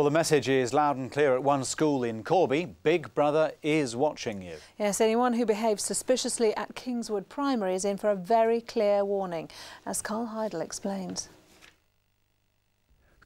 Well, the message is loud and clear at one school in Corby. Big Brother is watching you. Yes, anyone who behaves suspiciously at Kingswood Primary is in for a very clear warning, as Carl Heidel explains.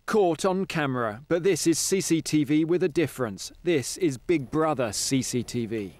Caught on camera, but this is CCTV with a difference. This is Big Brother CCTV.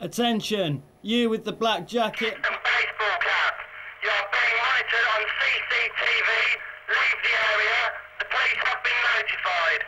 Attention, you with the black jacket. and baseball cap. You are being monitored on CCTV. Leave the area. The police have been notified.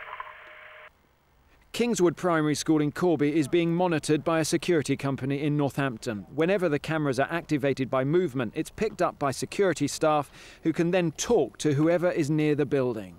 Kingswood Primary School in Corby is being monitored by a security company in Northampton. Whenever the cameras are activated by movement, it's picked up by security staff who can then talk to whoever is near the building.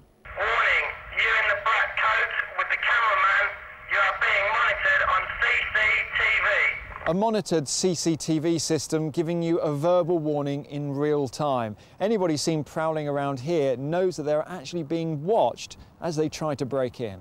A monitored CCTV system giving you a verbal warning in real time. Anybody seen prowling around here knows that they're actually being watched as they try to break in.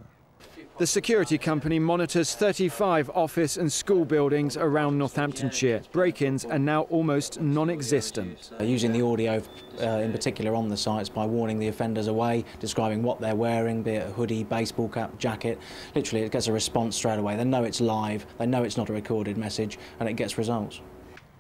The security company monitors 35 office and school buildings around Northamptonshire. Break ins are now almost non existent. Uh, Using the audio uh, in particular on the sites by warning the offenders away, describing what they're wearing, be it a hoodie, baseball cap, jacket. Literally, it gets a response straight away. They know it's live, they know it's not a recorded message, and it gets results.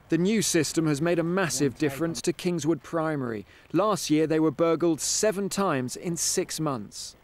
The new system has made a massive difference to Kingswood Primary. Last year, they were burgled seven times in six months.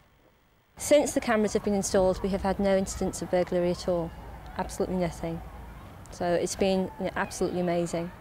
Since the cameras have been installed, we have had no incidents of burglary at all. Absolutely nothing. So it's been you know, absolutely amazing.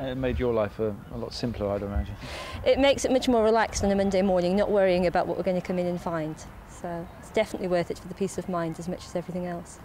Uh, it made your life a, a lot simpler, I'd imagine. It makes it much more relaxed on a Monday morning, not worrying about what we're going to come in and find. So it's definitely worth it for the peace of mind as much as everything else.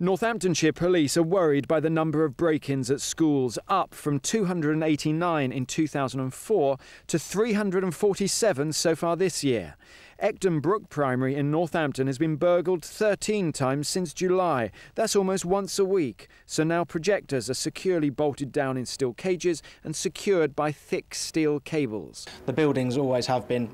Northamptonshire police are worried by the number of break ins at schools, up from 289 in 2004 to 347 so far this year. Ecton Brook Primary in Northampton has been burgled 13 times since July. That's almost once a week. So now projectors are securely bolted down in steel cages and secured by thick steel cables. The buildings always have been,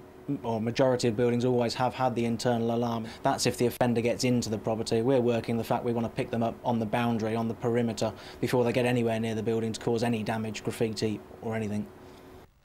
or majority of buildings always have had the internal alarm. That's if the offender gets into the property. We're working the fact we want to pick them up on the boundary, on the perimeter, before they get anywhere near the building to cause any damage, graffiti, or anything.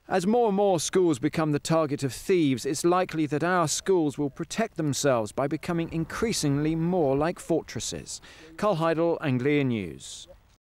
As more and more schools become the target of thieves, it's likely that our schools will protect themselves by becoming increasingly more like fortresses. Carl Heidel, Anglia News.